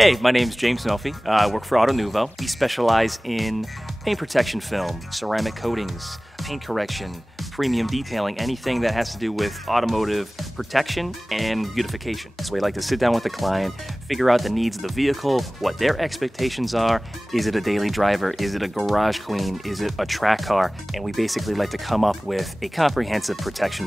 Hey, my name is James Melfi. Uh, I work for AutoNuvo. We specialize in paint protection film, ceramic coatings, paint correction, premium detailing, anything that has to do with automotive protection and beautification. So we like to sit down with the client, figure out the needs of the vehicle, what their expectations are. Is it a daily driver? Is it a garage queen? Is it a track car? And we basically like to come up with a comprehensive protection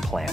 plan.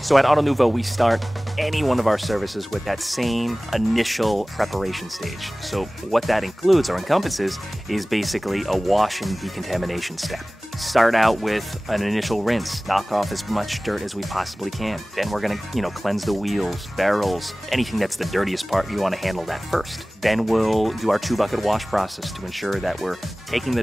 So at AutoNuvo, we start any one of our services with that same initial preparation stage. So what that includes or encompasses is basically a wash and decontamination step. Start out with an initial rinse, knock off as much dirt as we possibly can. Then we're gonna, you know, cleanse the wheels, barrels, anything that's the dirtiest part, you wanna handle that first. Then we'll do our two bucket wash process to ensure that we're taking the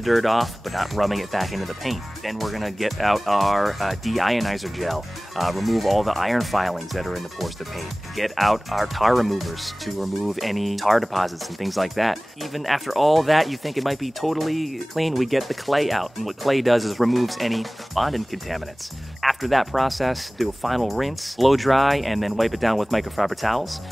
dirt off, but not rubbing it back into the paint. Then we're gonna get out our uh, deironizer gel, uh, remove all the iron filings that are in the pores of the paint, get out our tar removers to remove any tar deposits and things like that. Even after all that, you think it might be totally clean, we get the clay out. And what clay does is removes any bonding contaminants. After that process, do a final rinse, blow dry, and then wipe it down with microfiber towels.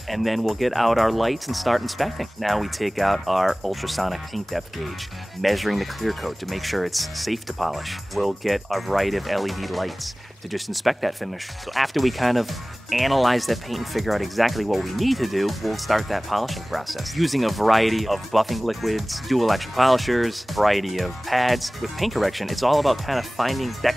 And then we'll get out our lights and start inspecting. Now we take out our ultrasonic paint depth gauge, measuring the clear coat to make sure it's safe to polish. We'll get a variety of LED lights to just inspect that finish. So after we kind of analyze that paint and figure out exactly what we need to do, we'll start that polishing process using a variety of buffing liquids, dual action polishers, variety of pads. With paint correction, it's all about kind of finding that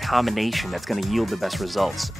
combination that's going to yield the best results.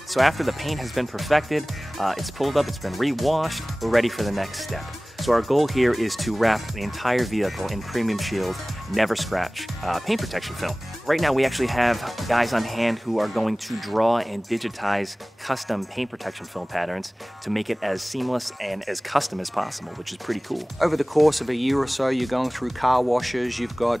So after the paint has been perfected, uh, it's pulled up, it's been re-washed, we're ready for the next step. So our goal here is to wrap the entire vehicle in Premium Shield Never Scratch uh, paint protection film. Right now we actually have guys on hand who are going to draw and digitize custom paint protection film patterns to make it as seamless and as custom as possible, which is pretty cool. Over the course of a year or so, you're going through car washes, you've got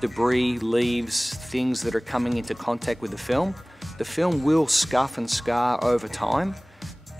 debris, leaves, things that are coming into contact with the film. The film will scuff and scar over time.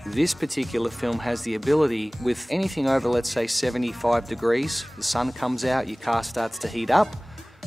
This particular film has the ability with anything over let's say 75 degrees, the sun comes out, your car starts to heat up,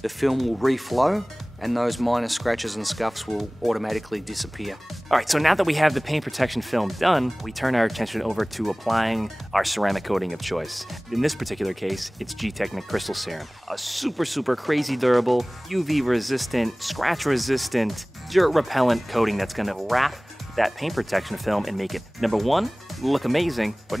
the film will reflow and those minor scratches and scuffs will automatically disappear. All right, so now that we have the paint protection film done, we turn our attention over to applying our ceramic coating of choice. In this particular case, it's Gtechniq Crystal Serum. A super, super crazy durable, UV resistant, scratch resistant, dirt repellent coating that's gonna wrap that paint protection film and make it, number one, look amazing, but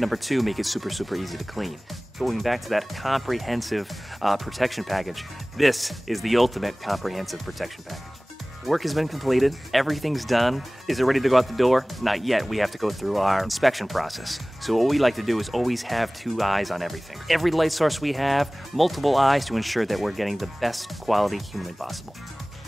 number two, make it super, super easy to clean. Going back to that comprehensive uh, protection package, this is the ultimate comprehensive protection package. Work has been completed, everything's done. Is it ready to go out the door? Not yet. We have to go through our inspection process. So what we like to do is always have two eyes on everything. Every light source we have, multiple eyes to ensure that we're getting the best quality humanly possible.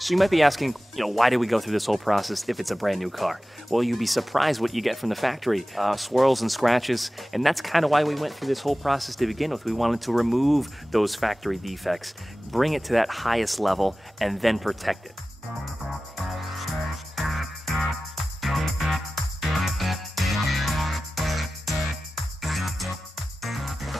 So you might be asking, you know, why did we go through this whole process if it's a brand new car? Well, you'd be surprised what you get from the factory, uh, swirls and scratches, and that's kind of why we went through this whole process to begin with. We wanted to remove those factory defects, bring it to that highest level, and then protect it.